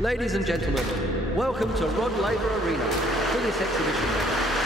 Ladies and gentlemen, welcome to Rod Laver Arena for this exhibition.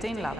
Fifteen love.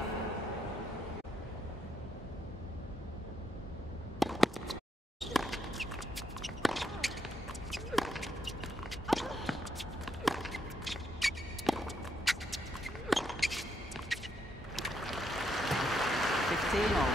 Fifteen all.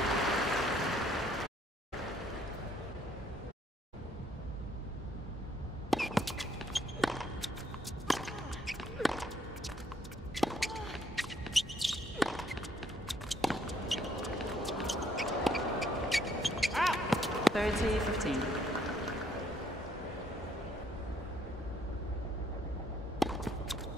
Thirty, fifteen.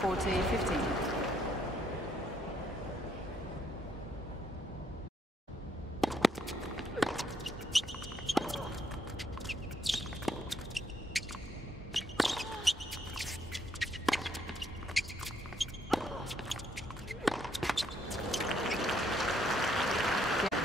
Forty, fifteen.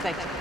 Yeah, vacant.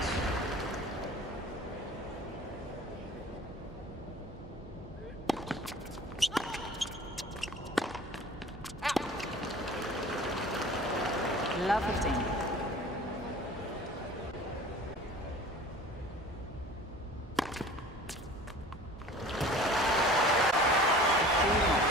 Love 15. Fifteen more.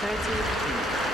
Thirty, fifteen.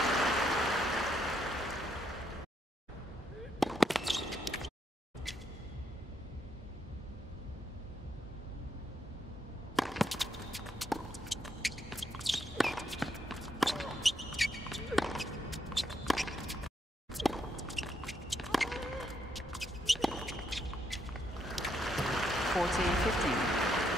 Forty, fifteen.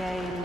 Game.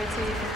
Thirty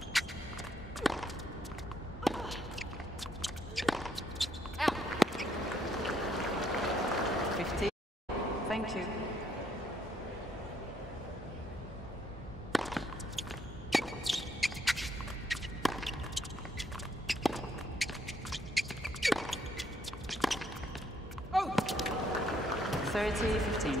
30, 15.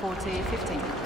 Forty, fifteen.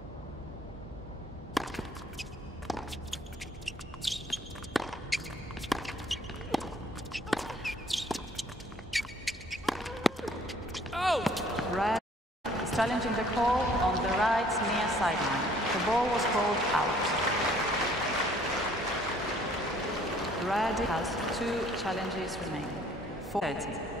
4.30.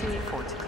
2014.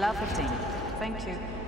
Love it. Thank you.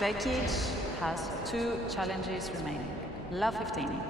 Vekic has two challenges remaining. Love 15.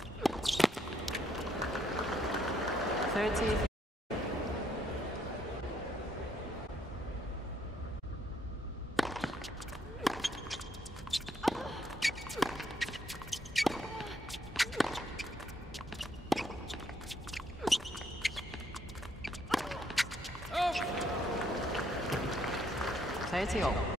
다이有.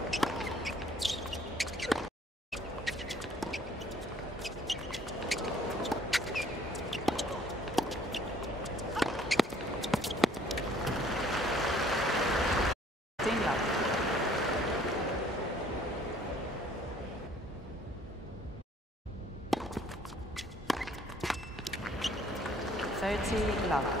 lado.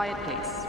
Quiet, please.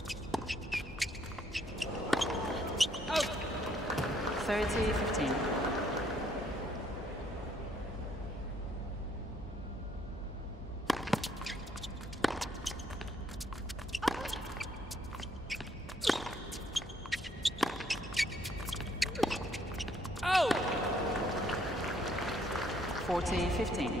15.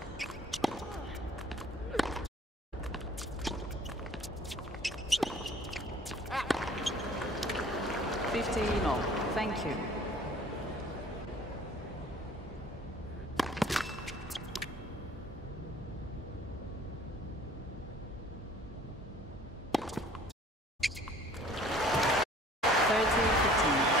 Thirty fifteen.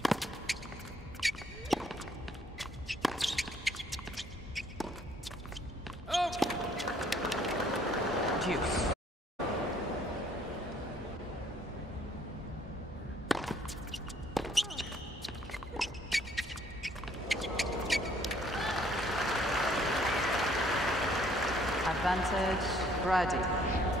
Advantage Brady.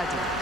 Advantage Brady.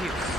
Use.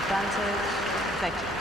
Advantage Vekic.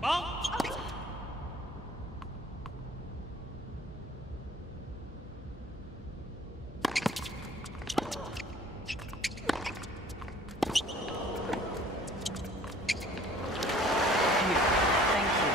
Vault! You. Thank you.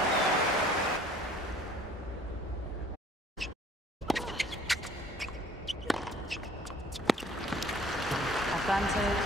Advantage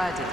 ready.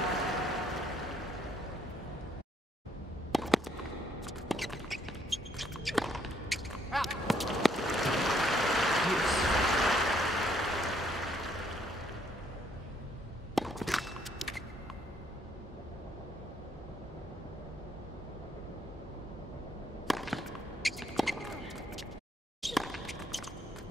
Use.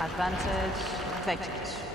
Advantage Vekic.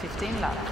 Fifteen left.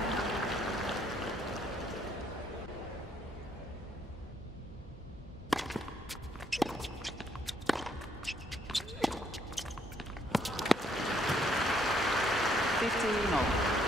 Fifteen over.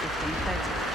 Fifteen thirty.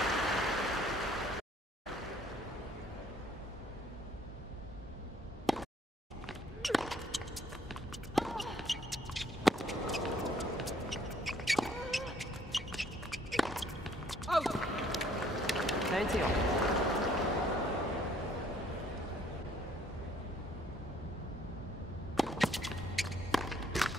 30 off.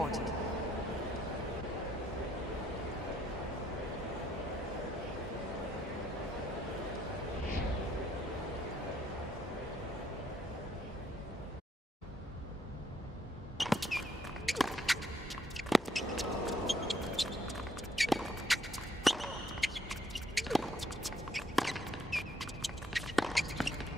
Forty.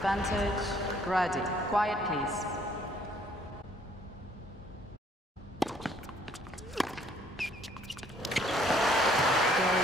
Advantage, Brady. Quiet, please. Game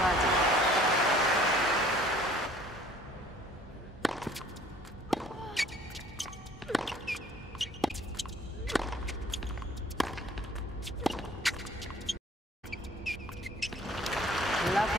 Brady. Love.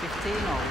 Fifteen all.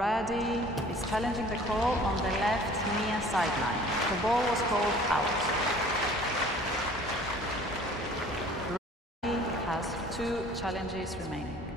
Brady is challenging the call on the left near sideline. The ball was called out. Brady has two challenges remaining.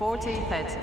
4030.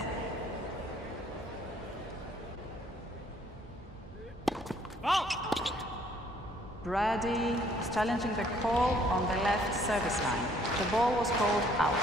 Brady is challenging the call on the left service line. The ball was called out.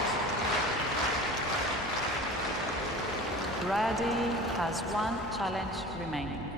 Brady has one challenge remaining.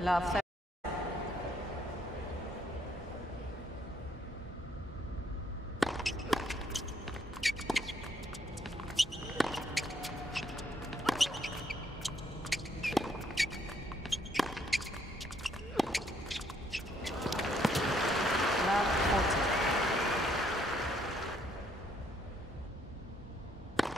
Love.